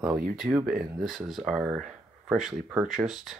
Hello YouTube, and this is our freshly purchased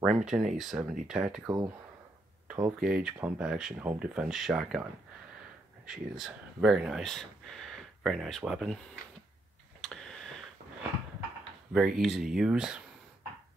Remington 870 Tactical 12 gauge pump action home defense shotgun. She is very nice, very nice weapon. Very easy to use,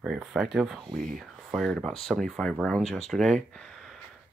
very effective. We fired about 75 rounds yesterday,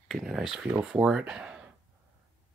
getting a nice feel for it.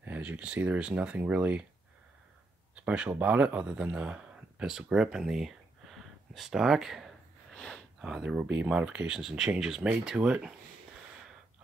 As you can see, there's nothing really special about it other than the pistol grip and the, the stock. Uh, there will be modifications and changes made to it,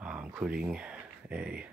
uh, including a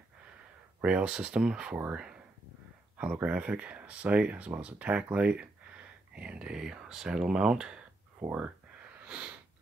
rail system for holographic sight as well as a tac light and a saddle mount for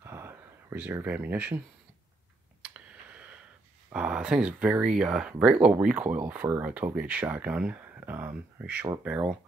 uh, reserve ammunition. Uh, I think it's very uh, very low recoil for a 12 gauge shotgun. Um, very short barrel.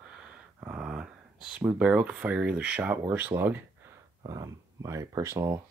Smooth barrel can fire either shot or slug. Um, my personal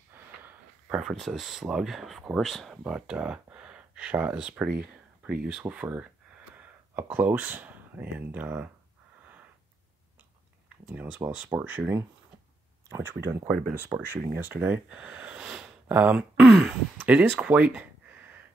preference is slug, of course, but uh, shot is pretty pretty useful for up close and uh, you know as well as sport shooting, which we done quite a bit of sport shooting yesterday. Um, it is quite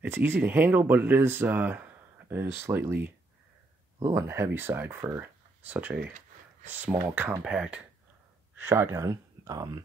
it's easy to handle, but it is uh, it is slightly a little on the heavy side for such a small, compact shotgun. Um,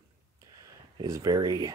is very,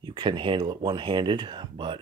you can handle it one-handed, but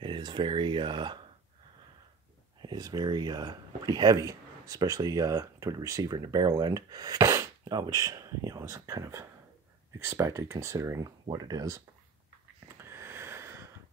it is very, uh, it is very, uh, pretty heavy, especially uh, toward the receiver and the barrel end, uh, which, you know, is kind of expected considering what it is.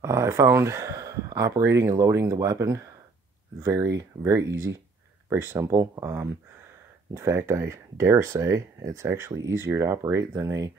Uh, I found operating and loading the weapon very, very easy, very simple. Um, in fact, I dare say it's actually easier to operate than a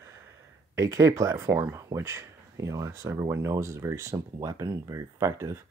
AK platform, which, you know, as everyone knows, is a very simple weapon, very effective,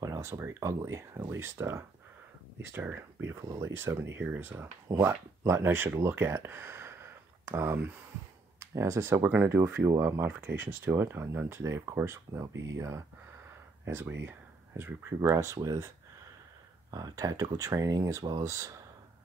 but also very ugly. At least, uh, at least our beautiful little 870 here is a lot, lot nicer to look at. Um, as I said, we're going to do a few uh, modifications to it. Uh, none today, of course. They'll be uh, as we as we progress with uh, tactical training as well as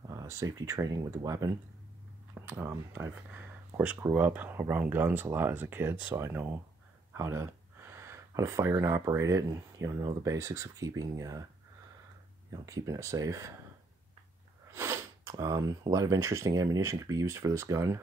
uh, safety training with the weapon. Um, I've, of course, grew up around guns a lot as a kid, so I know how to how to fire and operate it, and you know know the basics of keeping uh, you know keeping it safe. Um, a lot of interesting ammunition could be used for this gun.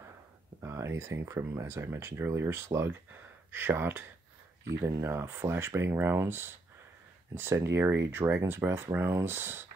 Uh, anything from, as I mentioned earlier, slug, shot, even uh, flashbang rounds, incendiary dragon's breath rounds,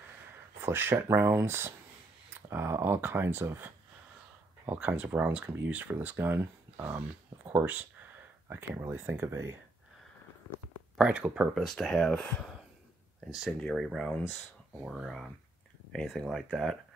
flechette rounds, uh, all kinds of all kinds of rounds can be used for this gun. Um, of course, I can't really think of a practical purpose to have incendiary rounds or um, anything like that.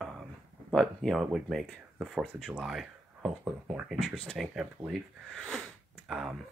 Um, but, you know, it would make the 4th of July a little more interesting, I believe. Um,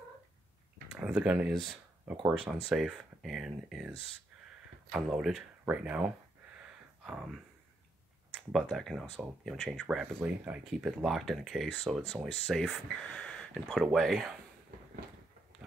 the gun is, of course, unsafe and is unloaded right now. Um, but that can also you know change rapidly. I keep it locked in a case so it's always safe and put away.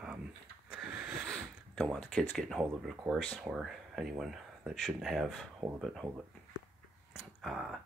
Um, don't want the kids getting hold of it, of course, or anyone that shouldn't have hold of it, hold it. Uh,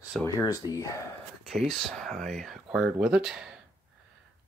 so here's the case I acquired with it.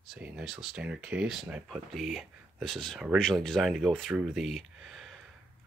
It's a nice little standard case, and I put the, this is originally designed to go through the,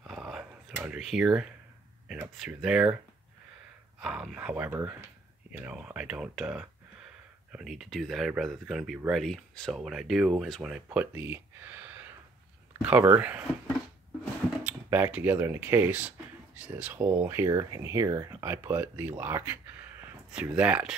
uh, under here, and up through there. Um, however, you know, I don't, uh, don't need to do that. I'd rather the gun be ready. So what I do is when I put the cover back together in the case, see this hole here and here, I put the lock through that.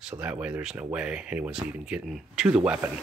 So that way there's no way anyone's even getting to the weapon.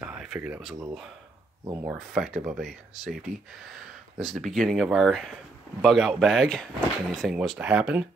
Uh, I figured that was a little, a little more effective of a safety. This is the beginning of our bug out bag if anything was to happen.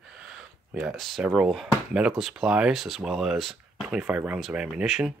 We got several medical supplies as well as 25 rounds of ammunition.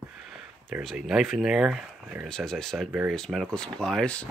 There's a knife in there. There's, as I said, various medical supplies.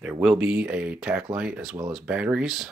There will be a tac light as well as batteries,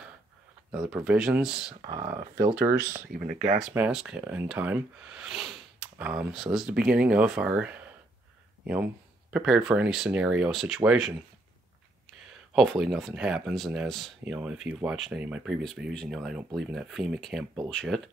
other provisions, uh, filters, even a gas mask in time. Um, so this is the beginning of our, you know, prepared for any scenario situation hopefully nothing happens. And as you know, if you've watched any of my previous videos, you know I don't believe in that FEMA camp bullshit,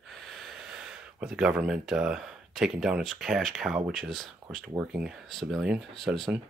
Or the government uh, taking down its cash cow, which is of course the working civilian citizen,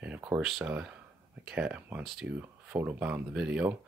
and of course uh, the cat wants to photobomb the video,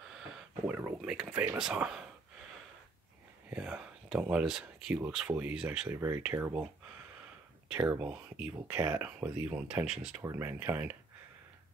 but whatever will make him famous, huh? Yeah, don't let his cute looks fool you. He's actually a very terrible, terrible, evil cat with evil intentions toward mankind.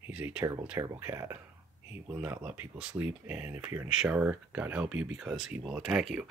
He's a terrible, terrible cat. He will not let people sleep, and if you're in the shower, God help you because he will attack you.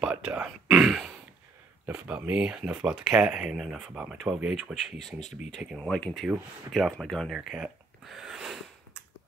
But uh, enough about me, enough about the cat, and enough about my 12 gauge, which he seems to be taking a liking to. Get off my gun there, cat.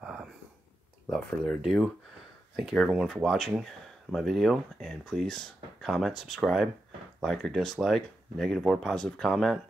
Um, without further ado, thank you everyone for watching my video, and please comment, subscribe, like or dislike, negative or positive comment.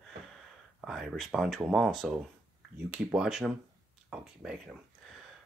I respond to them all, so you keep watching them, I'll keep making them.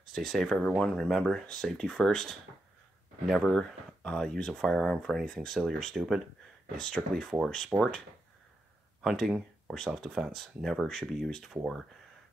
Stay safe, everyone. Remember, safety first. Never uh, use a firearm for anything silly or stupid. It's strictly for sport, hunting, or self-defense. Never should be used for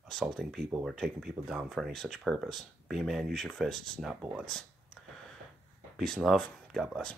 assaulting people or taking people down for any such purpose. Be a man, use your fists, not bullets. Peace and love. God bless.